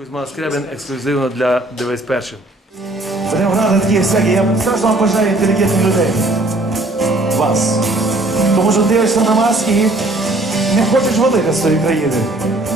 Кузьма Скрябин ексклюзивно для Дивись першим. Будемо грати такі всякі. Я страшно вам бажаю інтелігентних людей. Вас. Тому що дивишся на вас і не хочеш валити з цієї країни.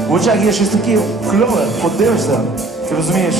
В очах є щось таке кльове, подивишся, і розумієш,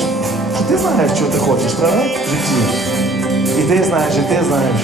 що ти знаєш, що ти хочеш, правда? В житті. І ти знаєш, і ти знаєш.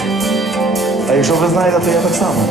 А якщо ви знаєте, то я так само.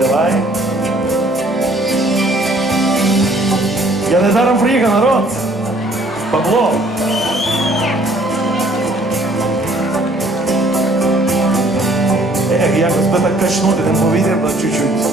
Давай. Я не даром приїхав, народ. Павло. Ех, якось би так качнути, тим повітря б чуть-чуть.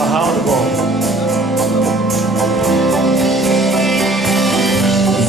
Ага, отако.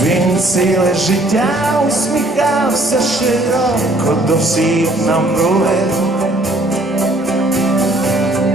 Він ціле життя усміхався широко до всіх навкруги.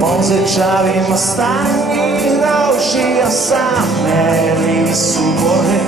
Позичав їм останні гроші, а сам не ліз у борги.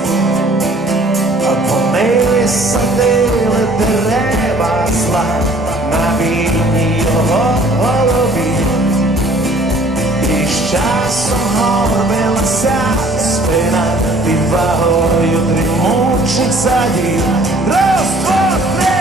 Вони садили дерева зла на війні його голові. І з горбилася спина під вагою дрімучих садів. Раз, два, три,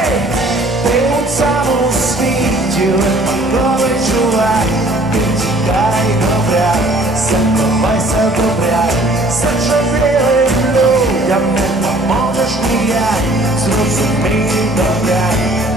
світі випадковий чувак. Ти тікай добря, заховайся добря, зачепили людям не поможеш ніяк. Зрозумій добря,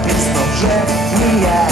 пізно вже ніяк.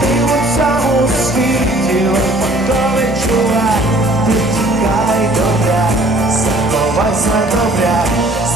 Ти у цьому світі випадковий чувак. Ти тікай добря, заховайся добря,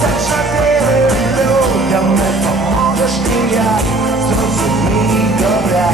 зачепили людям не поможеш ніяк. Зрозумій добря,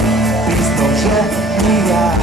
пізно вже ніяк.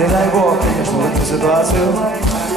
Не дай Бог, звісно, в цю ситуацію.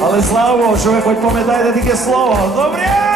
Але слава Богу, що ви хоч пам'ятаєте таке слово. Добре!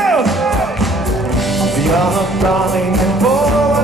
В'янотаний не було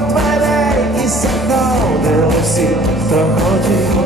і заходили всі, хто хотів.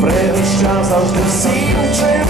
Пригощав завжди всім, чим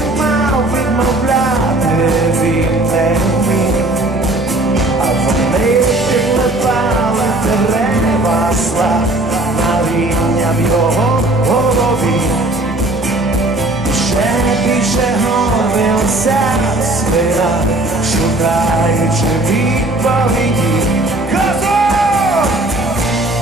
відповіді. Казок!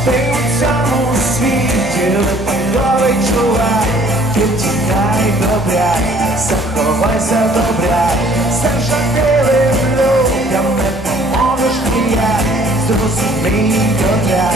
Ти цьому світі випадковий чувак, ти тікай добря, заховайся добря, зашатили людям не поможеш ніяк, зрозумій добря,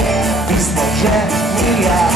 пізно вже ніяк.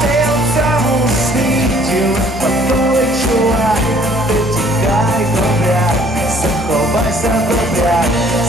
Ти у цьому світі випадковий чувак, ти тікай добря, заховайся добря,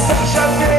зашатили людям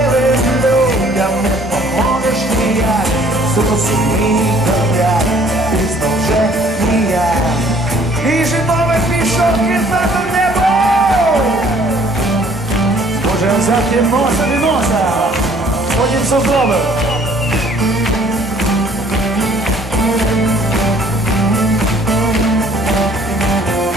зрозумій добря, пізно вже ніяк. І житовий пішов від на небо. Може взяти носа не носа, потім все зробив.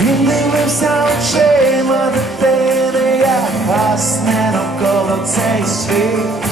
Він дивився очима дитини, як гасне навколо цей світ.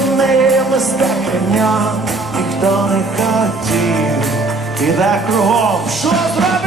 Зупинилось коня. Ніхто не хотів. І так кругом, що зробиш?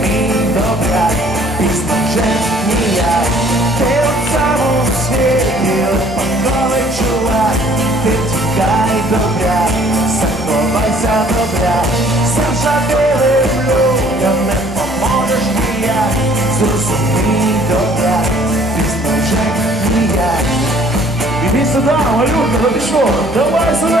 Іди сюди, Галюка, ну ти що? Давай сюди.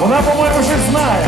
Вона, по-моєму, щось знає.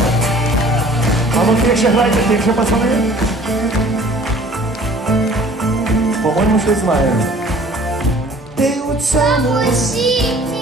А ну тихше грайте, тихше, пацани. По-моєму, щось знає. Ти у цьому світі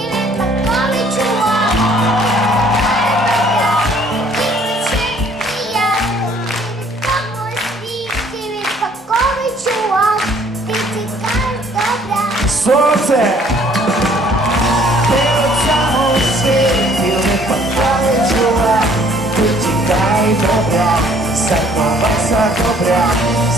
заховайся добря,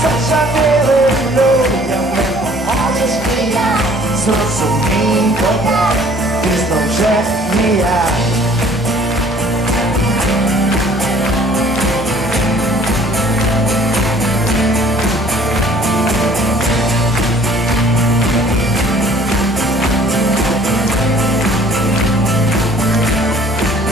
зачепили людям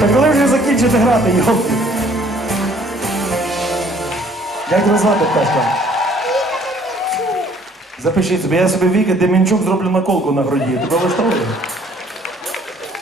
Та коли вже закінчите грати, йолки? Як тебе звати, пташка? Запишіть собі, я собі Віка Демінчук зроблю наколку на груді. Тебе влаштовує?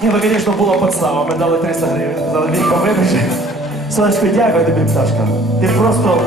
Ні, ну, звісно, була подстава. Ми дали 300 гривень. Сказали, Віка, вибачи. Сонечко, дякую тобі, пташка. Ти просто